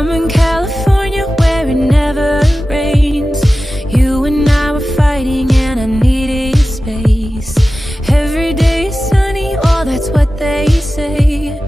I'm in California where it never rains. You and I were fighting and I needed space. Every day is sunny, oh, that's what they say.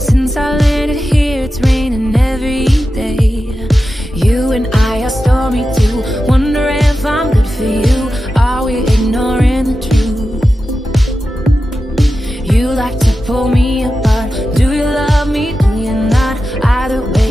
Since I landed here, it's raining every day. You and I are stormy too. Wonder if I'm good for you. Are we ignoring the truth? You like to pull me apart.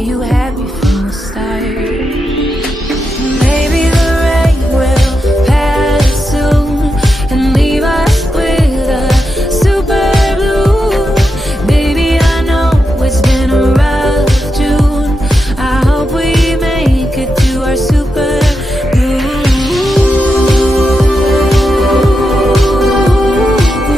You me from the start.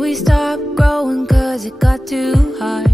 We stop growing cause it got too hard?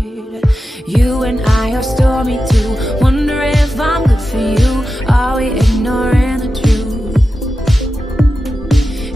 You and I are stormy too. Wonder if I'm good for you. Are we ignoring the truth?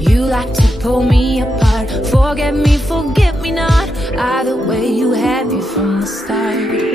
You like to pull me apart. Forget me, forget me not. Either way, you had me from the start.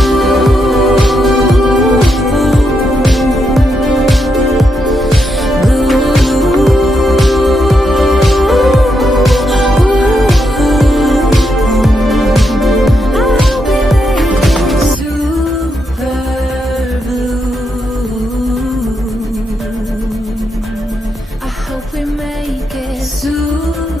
Super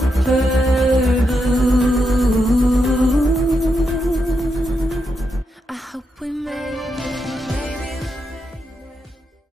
blue. I hope we make